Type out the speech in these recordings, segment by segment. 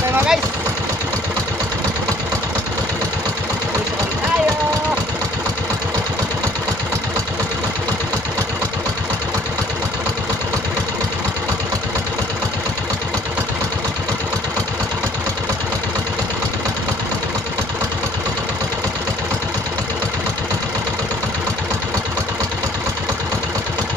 tayo mga guys.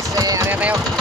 ese arreo.